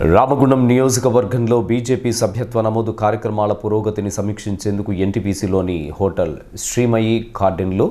రామగుండం నియోజకవర్గంలో బీజేపీ సభ్యత్వ నమోదు కార్యక్రమాల పురోగతిని సమీక్షించేందుకు ఎన్టీపీసీలోని హోటల్ శ్రీమయి గార్డెన్లో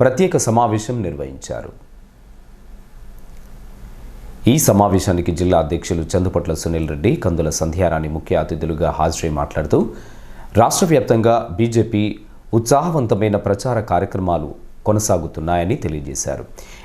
ప్రత్యేక సమావేశం నిర్వహించారు. ఈ సమావేశానికి జిల్లా అధ్యక్షులు చందుపట్ల సునీల్ రెడ్డి కందుల సంధ్యారాణి ముఖ్య అతిథులుగా హాజరై మాట్లాడుతూ రాష్ట్ర వ్యాప్తంగా బీజేపీ ఉత్సాహవంతమైన ప్రచార కార్యక్రమాలు కొనసాగుతున్నాయని తెలియజేశారు.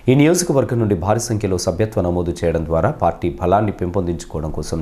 ఈ నియోజకవర్గం నుండి భారీ సంఖ్యలో సభ్యత్వ నమోదు చేయడం ద్వారా పార్టీ బలాన్ని పెంపొందించుకోవడం కోసం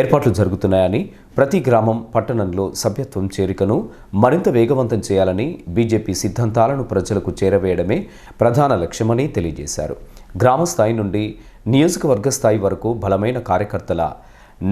ఏర్పాట్లు జరుగుతున్నాయని ప్రతి గ్రామం పట్టణంలో సభ్యత్వం చేరికను మరింత వేగవంతం చేయాలని బీజేపీ సిద్ధాంతాలను ప్రజలకు చేరవేయడమే ప్రధాన లక్ష్యమని తెలియజేశారు. గ్రామ స్థాయి నుండి నియోజకవర్గ స్థాయి వరకు బలమైన కార్యకర్తల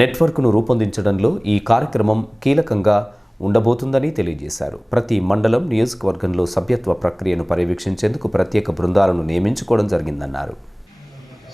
నెట్వర్క్ను రూపొందించడంలో ఈ కార్యక్రమం కీలకంగా ఉండబోతుందని తెలియజేశారు. ప్రతి మండలం నియోజకవర్గంలో సభ్యత్వ ప్రక్రియను పర్యవేక్షించేందుకు ప్రత్యేక బృందాలను నియమించుకోవడం జరిగిందన్నారు.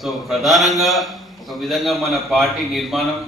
సో ప్రధానంగా ఒక విధంగా మన పార్టీ నిర్మాణం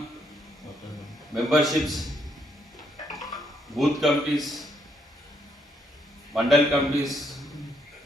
memberships booth committees mandal committees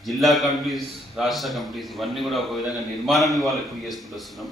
జిల్లా కమిటీస్ రాష్ట్ర కమిటీస్ ఇవన్నీ కూడా ఒక విధంగా నిర్మాణం ఇవాళ ఇప్పుడు చేసుకుంటూ వస్తున్నాం.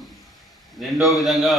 రెండో విధంగా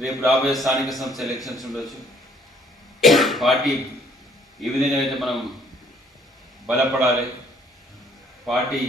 రేపు రాబోయే స్థానిక సంస్థ ఎలక్షన్స్ ఉండొచ్చు. పార్టీ ఏ విధంగా అయితే మనం బలపడాలి పార్టీ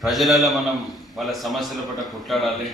ప్రజలలో మనం వాళ్ళ సమస్యల పట్ల కొట్లాడాలి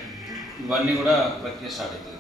ఇవన్నీ కూడా ప్రక్రియ స్టార్ట్ అవుతుంది.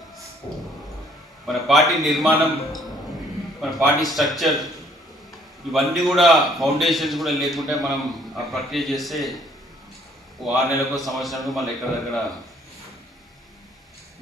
మన పార్టీ నిర్మాణం మన పార్టీ స్ట్రక్చర్ ఇవన్నీ కూడా ఫౌండేషన్స్ కూడా లేకుంటే మనం ఆ ప్రక్రియ చేస్తే ఓ ఆరు నెలలకు సంవత్సరానికి మళ్ళీ ఎక్కడెక్కడ దగ్గర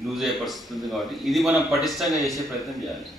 లూజ్ అయ్యే పరిస్థితి ఉంది కాబట్టి ఇది మనం పటిష్టంగా చేసే ప్రయత్నం చేయాలి.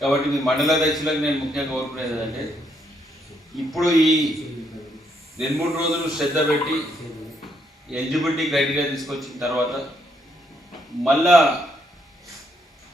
కాబట్టి మీ మండల అధ్యక్షులకు నేను ముఖ్యంగా కోరుకునేది ఏంటంటే ఇప్పుడు ఈ రెండు మూడు రోజులు శ్రద్ధ పెట్టి ఎలిజిబిలిటీ క్రైటీరియా తీసుకొచ్చిన తర్వాత మళ్ళా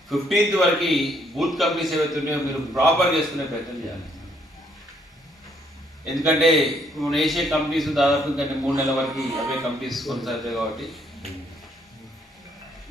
ఫిఫ్టీన్త్ వరకు బూత్ కంపెనీస్ ఏవైతే ఉన్నాయో మీరు ప్రాపర్ చేసుకునే ప్రయత్నం చేయాలి. ఎందుకంటే ఇప్పుడు మన ఏషియా కంపెనీస్ దాదాపు ఇంకా మూడు నెలల వరకు అవే కంపెనీస్ కొనసాగుతాయి కాబట్టి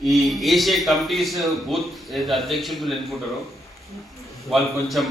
ఈ ఏషియా కమిటీస్ బూత్ ఏదైతే అధ్యక్షులు ఎన్నుకుంటారో వాళ్ళు కొంచెం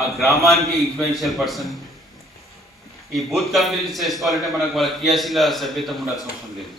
ఆ గ్రామానికి ఇన్ఫ్లుయెన్షియల్ పర్సన్. ఈ బూత్ కంపెనీస్ చేసుకోవాలంటే మనకు వాళ్ళ క్రియాశీల సభ్యత్వం ఉండాల్సిన అవసరం లేదు.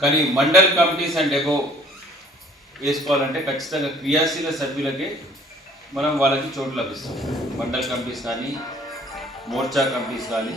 కానీ మండల్ కమిటీస్ అండ్ ఎగో వేసుకోవాలంటే ఖచ్చితంగా క్రియాశీల సభ్యులకే మనం వాళ్ళకి చోటు లభిస్తాం మండల్ కమిటీస్ కానీ మోర్చా కమిటీస్ కానీ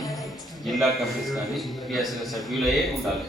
జిల్లా కమిటీస్ కానీ క్రియాశీల సభ్యులయే ఉండాలి.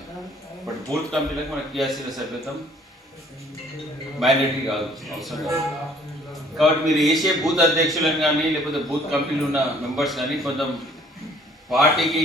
బట్ బూత్ కమిటీలకు మన క్రియాశీల సభ్యత్వం మ్యాండేటరీ కాదు అవసరం కాబట్టి మీరు వేసే బూత్ అధ్యక్షులను కానీ లేకపోతే బూత్ కంపెనీలు ఉన్న మెంబర్స్ కానీ కొంచెం పార్టీకి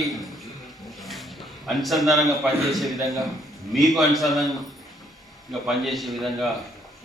అనుసంధానంగా పనిచేసే విధంగా మీకు అనుసంధానంగా పనిచేసే విధంగా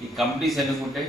ఈ కంపెనీస్ ఎన్నుకుంటే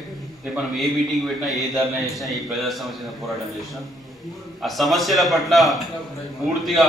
రేపు మనం ఏ మీటింగ్ పెట్టినా ఏ ధర్నా చేసినా ఏ ప్రజా సమస్య పోరాటం చేసినా ఆ సమస్యల పట్ల పూర్తిగా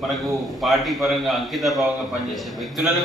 మనకు పార్టీ పరంగా అంకిత భావంగా పనిచేసే వ్యక్తులను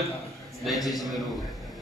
దయచేసి మీరు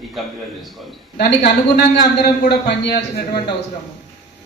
ఈ కంపెనీలో చేసుకోవాలి. దానికి అనుగుణంగా అందరం కూడా పనిచేయాల్సినటువంటి అవసరం.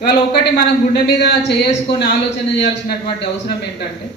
ఇవాళ ఒకటి మనం గుండె మీద చేసుకొని ఆలోచన చేయాల్సినటువంటి అవసరం ఏంటంటే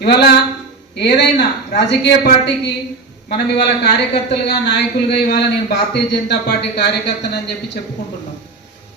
ఇవాళ ఏదైనా రాజకీయ పార్టీకి మనం ఇవాళ కార్యకర్తలుగా నాయకులుగా ఇవాళ నేను భారతీయ జనతా పార్టీ కార్యకర్తనని చెప్పి చెప్పుకుంటున్నాం.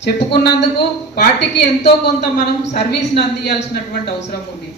చెప్పుకున్నందుకు పార్టీకి ఎంతో కొంత మనం సర్వీస్ని అందించాల్సినటువంటి అవసరం ఉంది.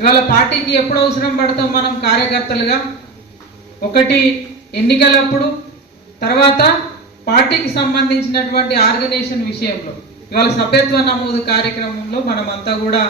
ఇవాళ పార్టీకి ఎప్పుడు అవసరం పడతాం మనం కార్యకర్తలుగా? ఒకటి ఎన్నికలప్పుడు తర్వాత పార్టీకి సంబంధించినటువంటి ఆర్గనైజేషన్ విషయంలో ఇవాళ సభ్యత్వ నమోదు కార్యక్రమంలో మనమంతా కూడా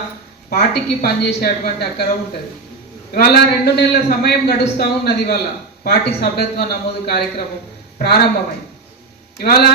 పార్టీకి పనిచేసేటువంటి అక్కడ ఉంటుంది. ఇవాళ రెండు నెలల సమయం గడుస్తూ ఉన్నది ఇవాళ పార్టీ సభ్యత్వ నమోదు కార్యక్రమం ప్రారంభమైంది ఇవాళ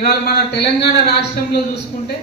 ఇవాళ మన తెలంగాణ రాష్ట్రంలో చూసుకుంటే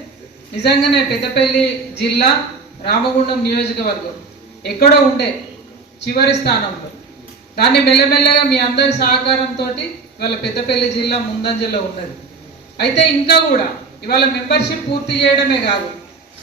నిజంగానే పెద్దపల్లి జిల్లా రామగుండం నియోజకవర్గం ఎక్కడో ఉండే చివరి స్థానంలో. దాన్ని మెల్లమెల్లగా మీ అందరి సహకారంతో ఇవాళ పెద్దపల్లి జిల్లా ముందంజలో ఉన్నది. అయితే ఇంకా కూడా ఇవాళ మెంబర్షిప్ పూర్తి చేయడమే కాదు.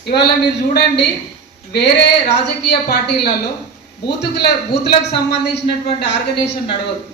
ఇవాళ మీరు చూడండి వేరే రాజకీయ పార్టీలలో బూతుల బూతులకు సంబంధించినటువంటి ఆర్గనైజేషన్ నడవదు.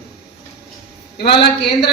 ఇవాళ కేంద్ర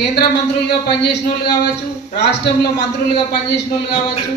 కేంద్ర మంత్రులుగా పనిచేసిన వాళ్ళు కావచ్చు రాష్ట్రంలో మంత్రులుగా పనిచేసిన వాళ్ళు కావచ్చు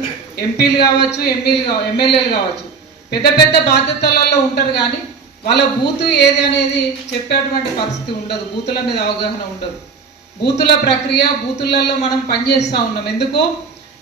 ఎంపీలు కావచ్చు ఎంపీలు ఎమ్మెల్యేలు కావచ్చు. పెద్ద పెద్ద బాధ్యతలలో ఉంటారు కానీ వాళ్ళ బూతు ఏది అనేది చెప్పేటువంటి పరిస్థితి ఉండదు. బూతుల మీద అవగాహన ఉండదు. బూతుల ప్రక్రియ బూతులలో మనం పనిచేస్తూ ఉన్నాం. ఎందుకు?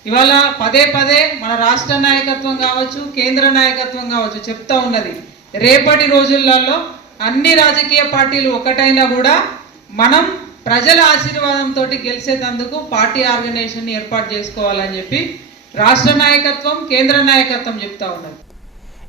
ఇవాళ పదే పదే మన రాష్ట్ర నాయకత్వం కావచ్చు కేంద్ర నాయకత్వం కావచ్చు చెప్తా ఉన్నది. రేపటి రోజులలో అన్ని రాజకీయ పార్టీలు ఒకటైనా కూడా మనం ప్రజల ఆశీర్వాదంతో గెలిచేటందుకు పార్టీ ఆర్గనైజేషన్ ఏర్పాటు చేసుకోవాలని చెప్పి రాష్ట్ర నాయకత్వం కేంద్ర నాయకత్వం చెప్తా ఉన్నది.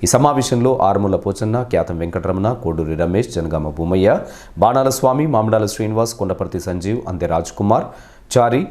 ఈ సమావేశంలో ఆర్ముల పోచన్న ఖ్యాతం వెంకటరమణ కోడూరి రమేష్ జనగామ భూమయ్య బాణాల స్వామి మామిడాల శ్రీనివాస్ కొండపర్తి సంజీవ్ అందే రాజ్ కుమార్ చారి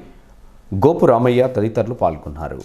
గోపు రామయ్య తదితరులు పాల్గొన్నారు.